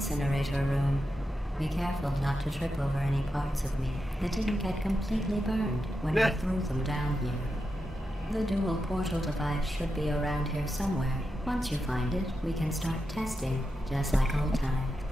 incinerator room. Be careful not to trip over any parts of me that didn't get completely burned when I threw them down here. The dual portal device should be around here somewhere. Once you find it, we can start testing, just like old times.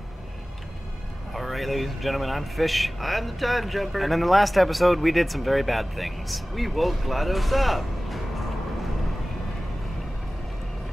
Alright, ladies and gentlemen, I'm Fish. I'm the time jumper. And in the last episode, we did some very bad things. we woke GLaDOS up.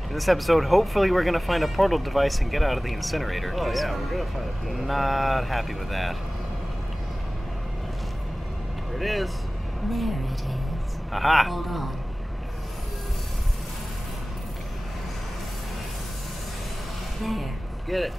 In this episode, hopefully, we're gonna find a portal device and get out of the incinerator. Oh 'cause yeah, we're gonna find it. I'm Not happy with that. There it is. There it is. Aha! Hold on. There. Get it.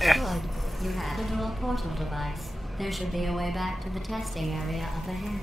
Eh. Good. You have a dual portal device. There should be a way back to the testing area up ahead.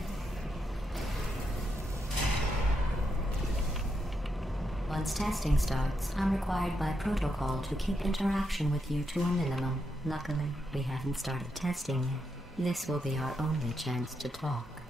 Once testing starts, I'm required by protocol to keep interaction with you to a minimum. Luckily, we haven't started testing yet. This will be our only chance to talk.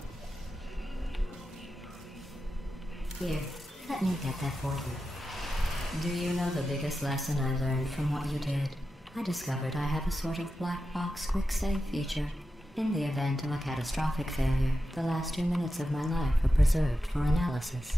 Here, let me get that for you. Do you know the biggest lesson I learned from what you did? I discovered I have a sort of black box quick save feature. In the event of a catastrophic failure, the last two minutes of my life are preserved for analysis.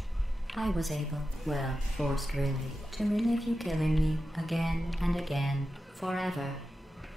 I was able, well, forced really, to relive you killing me again and again, forever.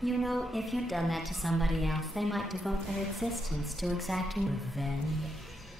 You know, if you'd done that to somebody else, they might devote their existence to exacting revenge.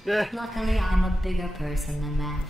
Eh, Luckily, I'm a bigger person than that.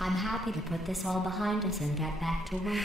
I'm happy to put this all behind us and get back to work.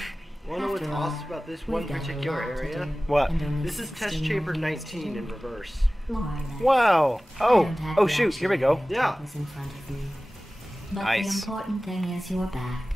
Wanna know what's all, awesome about this one particular area? What? This is test chamber more weeks to 19 in reverse. More or less. Wow! Oh! Oh shoot, here we go. Yeah. But Nice. the important thing is you're back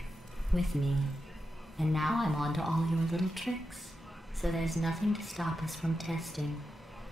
with me. And now I'm on to all your little tricks. So there's nothing to stop us from testing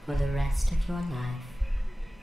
for the rest of your life.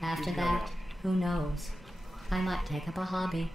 After Good that, job. who knows? I might take up a hobby.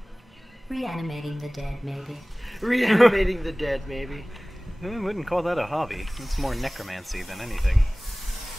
Reanimating the dead, maybe. Reanimating the dead, maybe. I wouldn't call that a hobby. It's more necromancy than anything.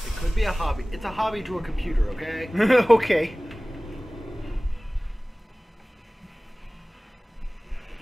It could be a hobby. It's a hobby to a computer, okay? okay.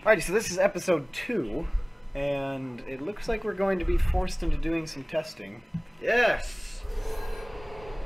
Alrighty, so this is episode two, and it looks like we're going to be forced into doing some testing. yes.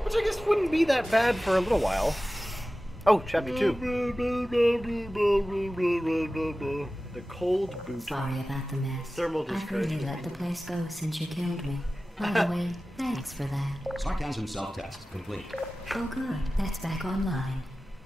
Which I guess wouldn't be that bad for a little while. Oh, chapter two. The cold boot. Sorry about the mess. Thermal I've really discouragement. let the place go since you killed me. By the way, thanks for that. Sarcasm self-test complete. Oh, good. That's back online.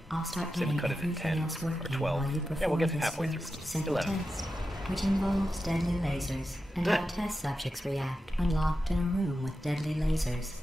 I'll start Said getting cut it in everything 10 else or 12. while you Yeah, perform we'll get this halfway first through. simple 11. test, which involves deadly lasers, and how test subjects react when locked in a room with deadly lasers.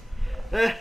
Eh.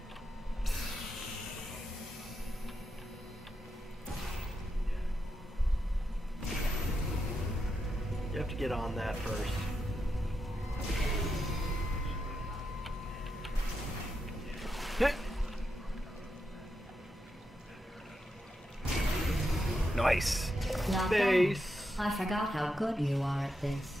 Forgot how good you are at this.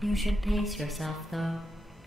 You should pace yourself, though.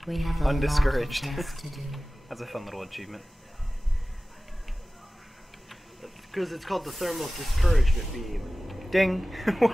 We have a Undiscouraged. lot of tests to do. That's a fun little achievement. Because it's called the thermal discouragement beam. Ding. well,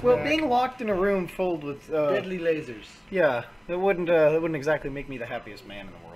Smack. being locked in a room filled with uh, Deadly lasers. yeah, that wouldn't uh, that wouldn't exactly make me the happiest man in the world.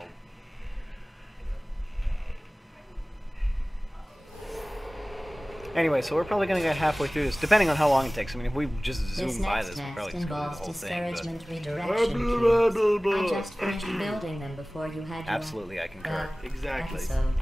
Anyway, so we're probably gonna get halfway through this, depending on how long it takes. I mean, if we just This zoom by this, we'll probably just go the involves whole thing. But discouragement Blah, redirection blah, blah, blah. I just finished building them before you had your absolutely, I concur. uh, Exactly. episode.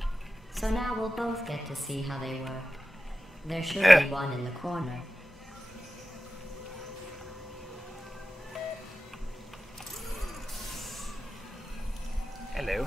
So now we'll both get to see how they work. There should Eh. be one in the corner. Hello.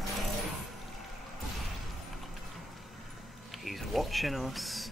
He's watching us.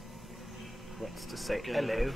Wants to say hello.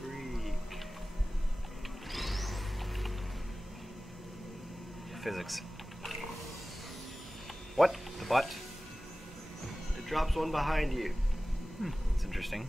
Freak. Physics. What? The butt? It drops one behind you. It's interesting.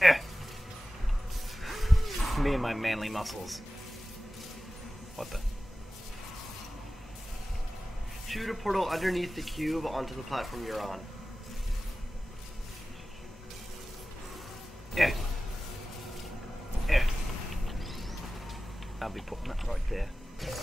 Eh. Me and my manly muscles. shoot a portal underneath the cube onto the platform you're on. Yeah. Yeah. I'll be putting that right there.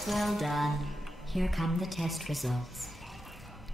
Well done. Here come the test results.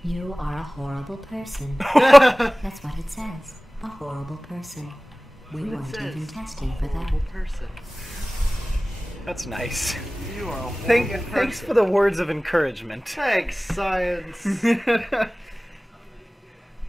You are a horrible person. That's what it says. A horrible person. We weren't even testing for that. Horrible person. That's nice. You are a Thank, thanks for the words of encouragement. Thanks, science.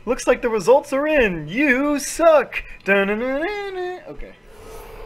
Looks like the results are in. You suck. Dun-dun-dun-dun-dun. Okay.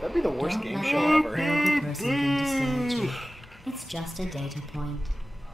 That'd be the worst Don't game show ever. horrible person thing discourage you. It's just a data point.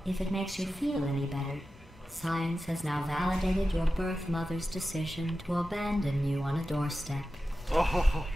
If it makes you feel any better, science has now validated your birth mother's decision to abandon you on a doorstep. oh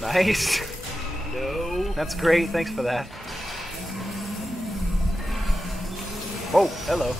Nice. No. That's great. Thanks for that. Oh, hello.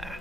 Ah.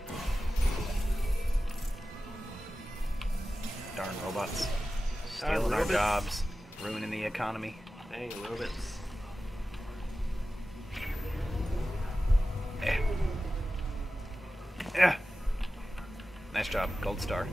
Darn robots. Stealing our jobs. Ruining the economy. Dang robots. Eh. Yeah. Nice job. Gold star.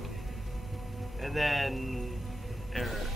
And then error.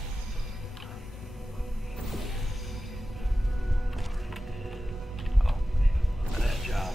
Job.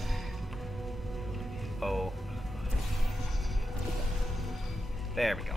Oh. There we go.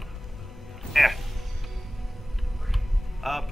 Eh. Up.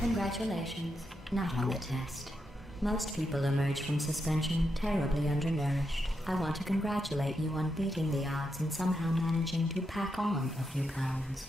Congratulations. Not on the test. Most people emerge from suspension terribly undernourished. I want to congratulate you on beating the odds and somehow managing to pack on a few pounds.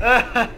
Are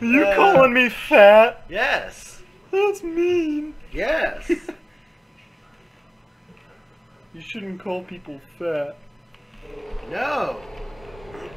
You Uh. calling me fat? Yes. That's mean. Yes. You shouldn't call people fat. no.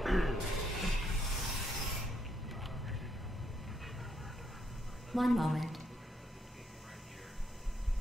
One moment.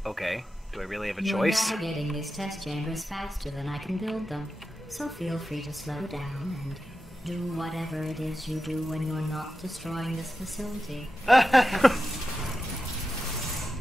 Okay. Do I really have a You're choice? navigating these test chambers faster than I can build them. So feel free to slow down and do whatever it is you do when you're not destroying this facility.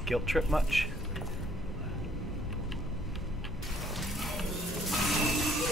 Guilt trip much?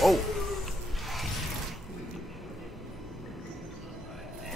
Oh.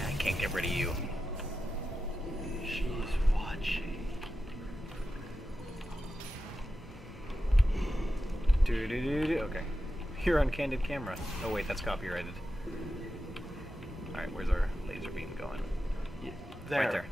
I can't get rid of you. She's watching. Do do do do. Okay. You're on candid camera. Oh wait, that's copyrighted. All right, where's our laser beam going? Yeah, there. Right there.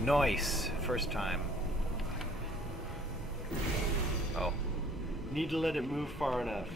Nice. First time. Oh. Need to let it move far enough.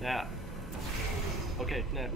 Yeah. Okay, now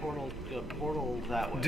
portal, the portal that way.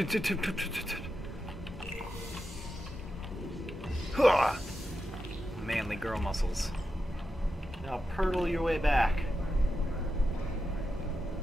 Manly girl muscles. Now purtle your way back.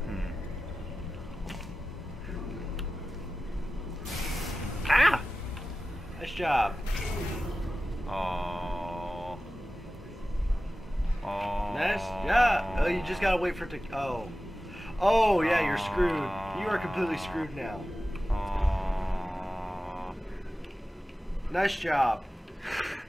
Hmm. Ah! Nice job. Oh. Oh. Nice. Yeah. Oh, you just gotta wait for it to. Oh. Oh yeah, you're screwed. You are completely screwed now. Nice job.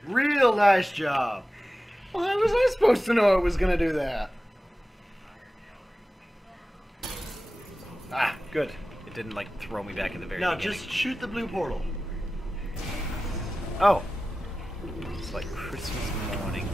Real nice job. Well, how was I supposed to know it was gonna do that? Ah, good. It didn't like throw me back in the very Now beginning. just shoot the blue portal. Oh. It's like Christmas morning.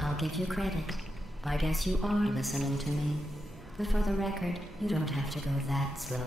I'll give you credit. I guess you are listening to me. But for the record, you don't have to go that slowly.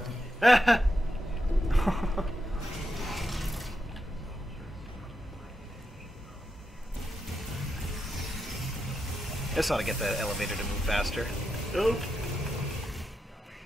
This ought to get the elevator to move faster. Nope.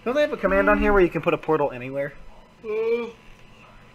Don't they have a command on here where you can put a portal anywhere? Uh,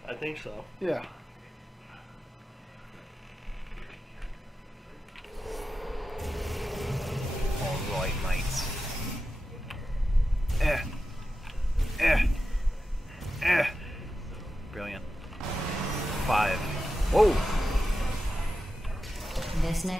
I think so. Yeah.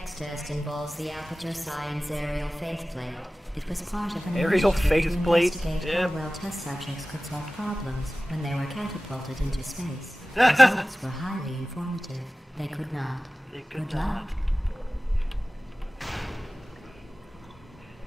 next test involves the Aperture Science aerial faith plate. It was part of an aerial faith plate. To investigate how well test subjects could solve problems when they were catapulted into space. Results were highly informative. They could not. They could Good not. luck.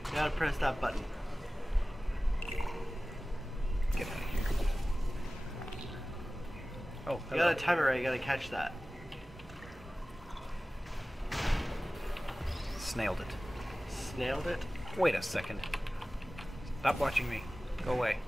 You gotta press that button. Get out of here. Oh, you gotta time it right. You gotta catch that. Snailed it. Snailed it? Wait a second. Stop watching me. Go away.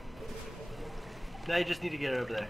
Now you just need to get it over there.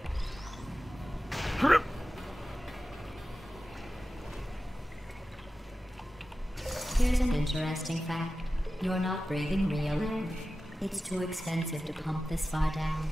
Here's an interesting fact. You're not breathing real air. It's too expensive to pump this far down.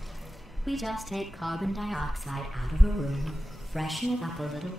We just take carbon dioxide out of a room, freshen it up a little,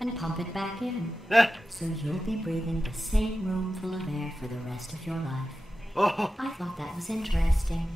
and pump it back in. Eh. So you'll be breathing the same room full of air for the rest of your life. oh, I thought that was interesting.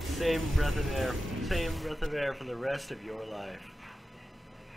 same breath of air. Same breath of air for the rest of your life.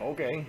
Okay.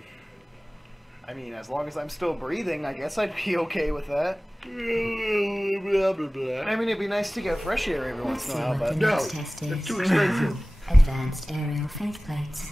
I mean, as long as I'm still breathing, I guess I'd be okay with that. blah, blah, blah. I mean, it'd be nice to get fresh air every Let's once in a while, but No, next. It's too expensive. Advanced aerial faith plates.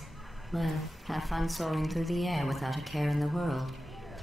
Well, have fun soaring through the air without a care in the world.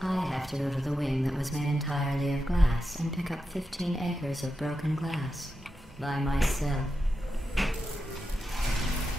I have to go to the wing that was made entirely of glass and pick up 15 acres of broken glass. By myself.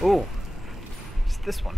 Oh, It's this one.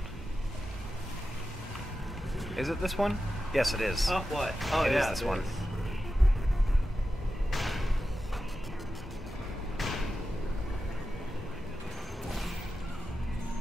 Is it this one? Yes, it is. Oh, what? Oh, It is yeah. this it one. is.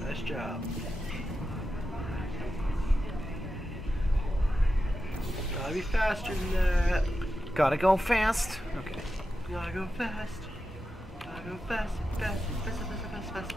Nice job. Gotta be faster than that. Gotta go fast. Okay. Gotta go fast. Gotta go fast, fast, fast, fast, fast, fast.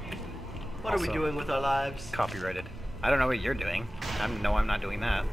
What are we doing with our lives? Copyrighted. I don't know what you're doing. I'm no, I'm not doing that.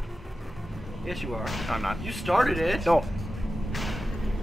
Yes, you are. I'm not. You started it. No.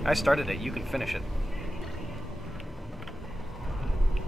I started it. You can finish it.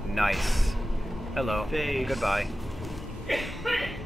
Nice. Hello. Face. Goodbye.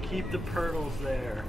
Keep the pearls there.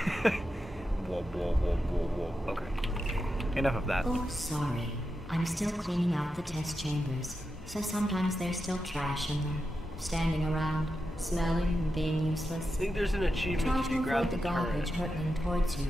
whoa, whoa, whoa, whoa, whoa. Okay. Enough of that. Oh, sorry. I'm still cleaning out the test chambers, so sometimes there's still trash in them, standing around, smelling and being useless. I think there's an achievement Try if to you grab the the garbage turret. hurtling towards you.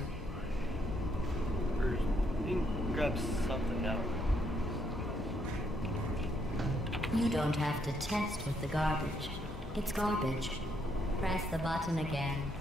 Or you grab something else. You don't have to test with the garbage. It's garbage. Press the button again.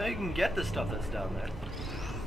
Now you can get the stuff that's down there.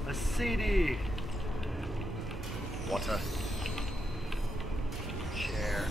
A CD. Water. Chair.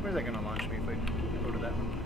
Where's that gonna launch me if I go to that one?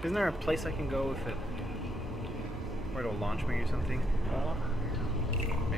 Isn't there a place I can go if it where it'll launch me or something? Uh,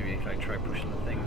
Maybe if I try pushing the thing.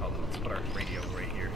Hold on, let's put our radio right here.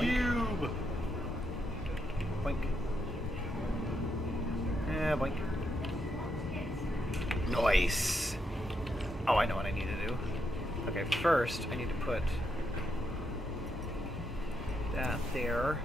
cube. Boink. Yeah, boink. Nice. Oh, I know what I need to do. Okay, first I need to put that there.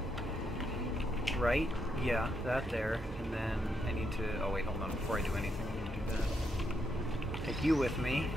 Right? Yeah, that there. And then I need to. Oh, wait, hold on. Before I do anything, to. Take you with me.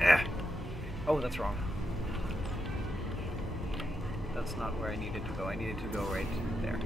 Eh. Oh, that's wrong. That's not where I needed to go. I needed to go right there.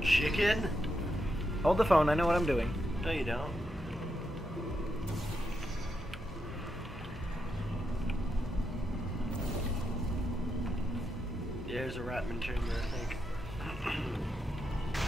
Chicken? Hold the phone. I know what I'm doing. No, you don't. Yeah, there's a Ratman chamber, I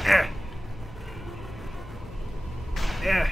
think. Eh.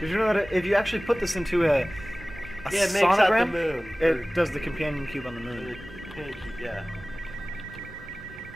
Did you know that if you actually put this into a, a Yeah, it makes out the sonogram, moon. it does the companion cube on the moon. Yeah.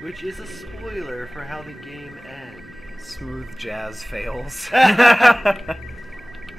Which is a spoiler for how the game ends. Smooth jazz fails.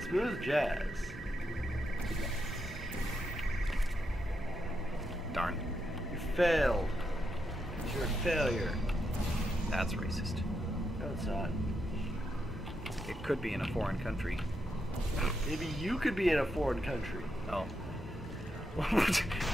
Smooth jazz. Darn. You failed. You're a failure. That's racist. No, it's not. It could be in a foreign country. Maybe you could be in a foreign country. Oh.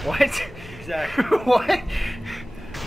what? Exactly. what?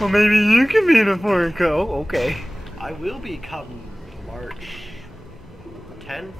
Well, maybe you can be in a foreign country. Oh, okay. I will be come March 10th.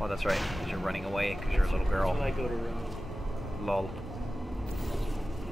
Oh, that's right. 'cause you're running away because you're a little That's girl. when I go to Rome. Lol.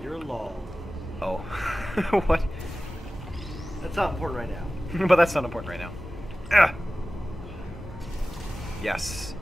You're lol. Oh. what? That's not important right now. but that's not important right now. Ugh. Yes.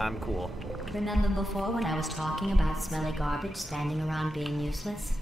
I'm cool. Remember before when I was talking about smelly garbage standing around being useless?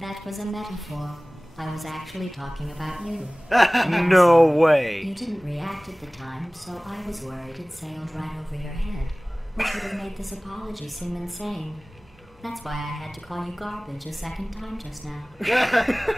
That was a metaphor. I was actually talking about you. no way. You didn't react at the time, so I was worried it sailed right over your head, which would have made this apology seem insane. That's why I had to call you garbage a second time just now.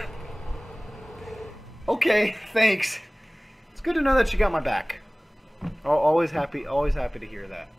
Okay, thanks. It's good to know that you got my back. Al- Always happy, always happy to hear that.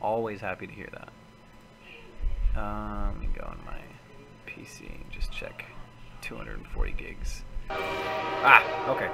Always happy to hear that. Um, let me go on my PC and just check 240 gigs. Ah, okay.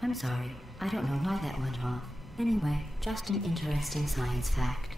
I'm sorry. I don't know why that went off. Anyway, just an interesting science fact.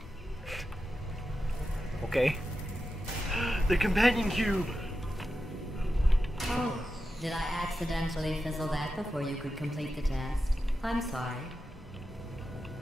Okay. the companion cube. Oh, did I accidentally fizzle that before you could complete the test? I'm sorry.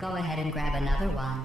Go ahead and grab another one.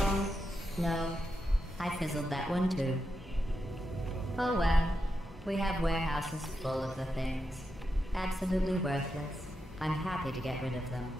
Oh, no. I fizzled that one too. Oh well. We have warehouses full of the things. Absolutely worthless. I'm happy to get rid of them.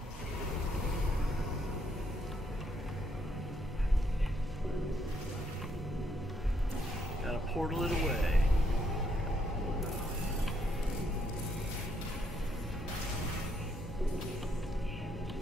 Gotta portal it away.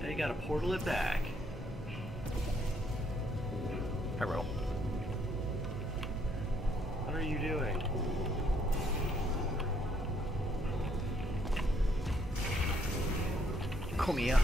Now you gotta portal it back. I will. What are you doing? Come here.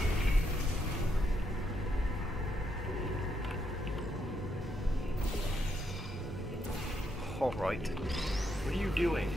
Alright. What are you doing?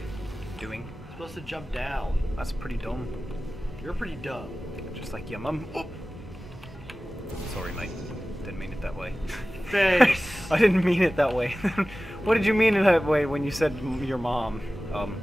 Doing. You're supposed to jump down. That's pretty dumb. You're pretty dumb. Just like your mum. Oh. Sorry, mate. Didn't mean it that way. Thanks. I didn't mean it that way. what did you mean in that way when you said m- your mom? Um,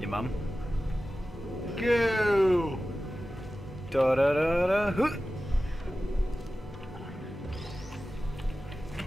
your mum? Go. Da da da da.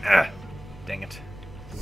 Ah, dang it. I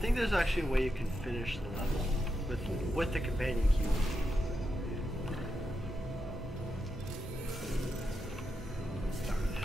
think there's actually a way you can finish the level with with the companion cube.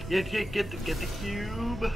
Yeah, get get the get the cube.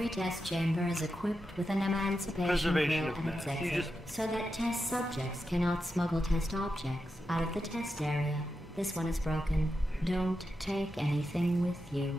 Every test chamber is equipped with an emancipation Preservation grill at its exit, just- so that test subjects cannot smuggle test objects out of the test area. This one is broken. Don't take anything with you.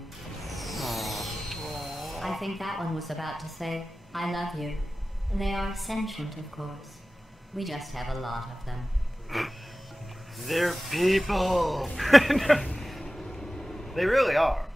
I think that one was about to say, I love you. They are sentient, of course. We just have a lot of them. They're people. they really are.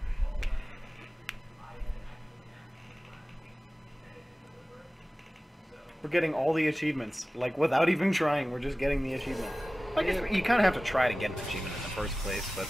We're getting all the achievements, like without even trying. We're just getting the achievement. I guess you kind of have to try to get an achievement in the first place, but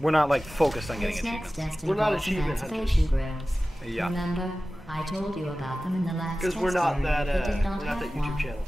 we're not like focused on getting achievements. We're not involves achievement emancipation grills. Yeah. Remember, I told you about them in the last Because we're not area. that uh, not we're not that have one. YouTube channel.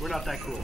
We're not that cool.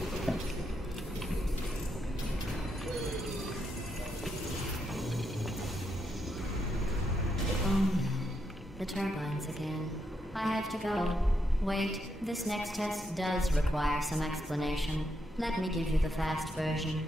Oh no, the turbines again. I have to go. Wait, this next test does require some explanation. Let me give you the fast version.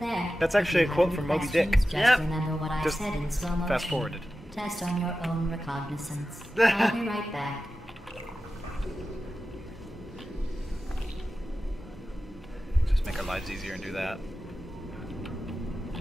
There. That's actually a quote from Moby Dick. Just Yep. remember what I Just said in slow motion. Fast forwarded. Test on your own recognizance. I'll be right back. Just make our lives easier and do that.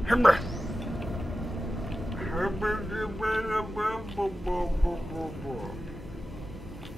Remember.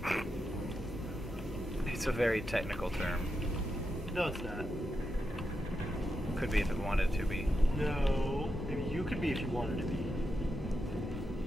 It's a very technical term. No, it's not. Could be if it wanted to be. No. Maybe you could be if you wanted to be.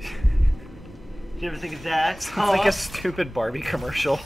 you ever think of that? Sounds like a stupid Barbie commercial.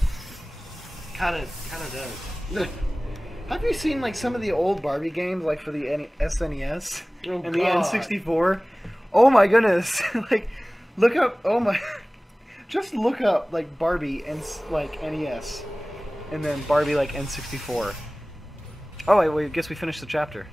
Kind of, kind of does. Have you seen like some of the old Barbie games, like for the N- SNES Oh, and the N64? Oh my goodness! like, look up. Oh my. Just look up like Barbie and like NES, and then Barbie like N64. Oh wait, wait. Guess we finished the chapter.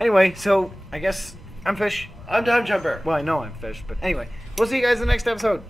Anyway, so I guess I'm Fish. I'm Time Jumper. Well, I know I'm Fish, but anyway, we'll see you guys in the next episode.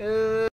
Uh...